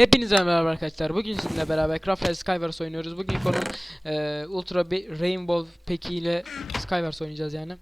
Hepinize merhaba arkadaşlar. Bugün sizinle beraber Craft Skywars oynuyoruz. Bugün konum e, Ultra bir Rainbow Peki ile Skywars oynayacağız yani.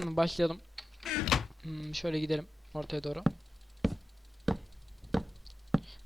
Şimdi başlayalım. Hmm, şöyle gidelim ortaya doğru.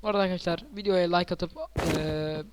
Bu arada arkadaşlar videoya like atıp e,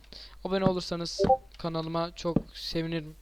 abone olursanız kanalıma çok sevinirim.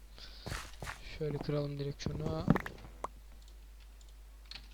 Şöyle kıralım direkt şunu.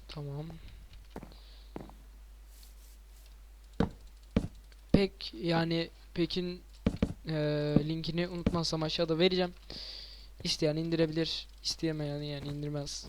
Tamam. Pek yani pekin eee, linkini unutmazsam aşağıda vereceğim. İsteyen indirebilir, isteyemeyen yani indirmez.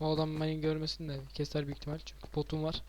O adam beni görmesin de keser büyük ihtimal çünkü botum var.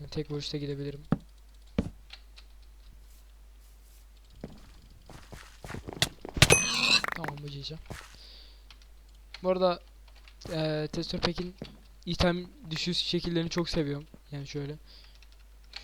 Yani tek vuruşta gidebilirim. Tamam bu cici. Bu arada eee Testör Pekin item düşüş şekillerini çok seviyorum. Yani şöyle.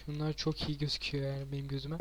Şunlar çok iyi gözüküyor yani benim gözüme.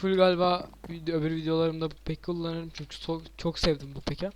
Full galiba öbür videolarımda bu pek kullanırım çünkü so- çok sevdim bu peki.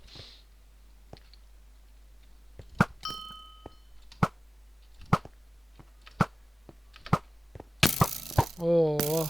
Oo.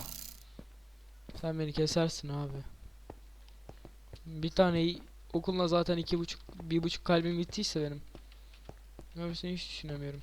Sen beni kesersin abi. Bir tane okuluna zaten iki buçuk bir buçuk kalbim gittiyse benim. Öbürsünü hiç düşünemiyorum.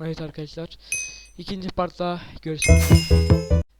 Evet arkadaşlar. ikinci partta görüşmek.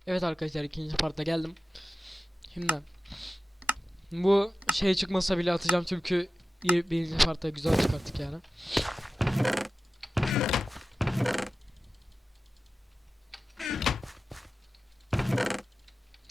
Evet arkadaşlar ikinci partta geldim. Şimdi bu şey çıkmasa bile atacağım çünkü bir- birinci partta güzel çıkarttık yani.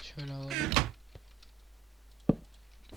Şöyle alalım.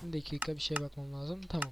Bir dakika bir şey bakmam lazım. Tamam.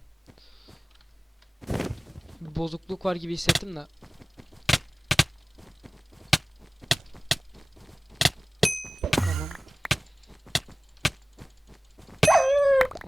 Bozukluk var gibi hissettim de. Tamam.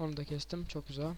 Onu da kestim. Çok güzel.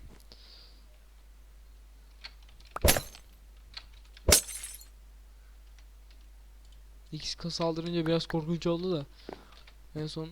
X saldırınca biraz korkunç oldu da. En son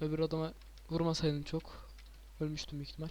öbür adama vurmasaydım çok ölmüştüm ihtimal.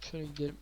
Şöyle gidelim.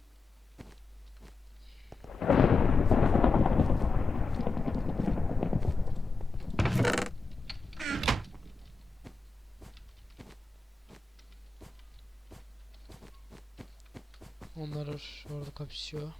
Onlar orada kapışıyor.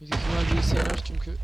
Büyük ihtimal çünkü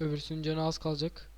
öbürsünün canı az kalacak.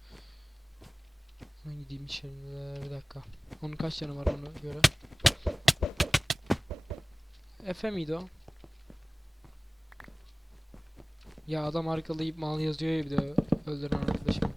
Ben gideyim içeride bir dakika. Onun kaç canı var ona göre. Efe miydi o? Ya adam arkalayıp mal yazıyor ya bir de öldüren arkadaşım.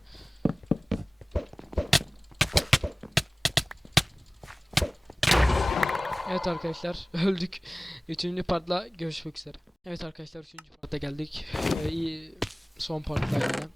Evet arkadaşlar öldük. Üçüncü partla görüşmek üzere. Evet arkadaşlar üçüncü parta geldik. Ee, iyi son partla yani.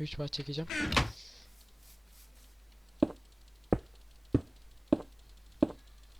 3 part çekeceğim.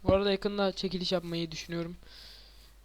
Bu arada yakında çekiliş yapmayı düşünüyorum.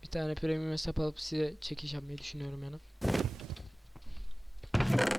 Bir tane premium hesap alıp size çekiliş yapmayı düşünüyorum yani.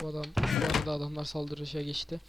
Bu adam, bu arada adamlar saldırışa geçti.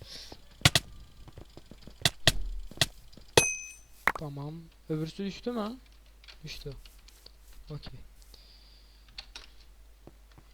Tamam. Öbürsü düştü mü? Düştü. Okey.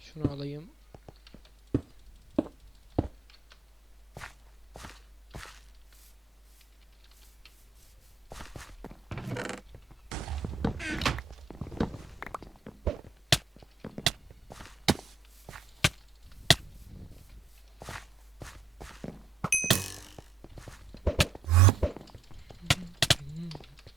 Şunu alayım.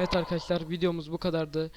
Evet arkadaşlar videomuz bu kadardı.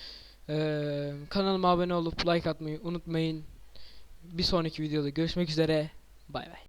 Ee, kanalıma abone olup like atmayı unutmayın. Bir sonraki videoda görüşmek üzere. Bay bay.